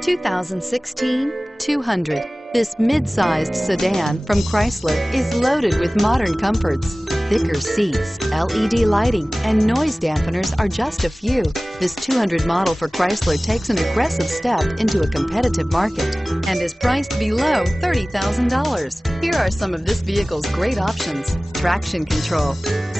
2016 200. This mid-sized sedan from Chrysler is loaded with modern comforts. Thicker seats, LED lighting, and noise dampeners are just a few. This 200 model for Chrysler takes an aggressive step into a competitive market and is priced below $30,000. Here are some of this vehicle's great options. Traction control,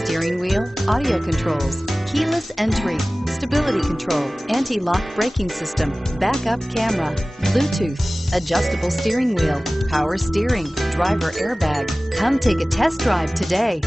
steering wheel, audio controls, keyless entry, stability control, anti-lock braking system, backup camera, Bluetooth, adjustable steering wheel, power steering, driver airbag. Come take a test drive today.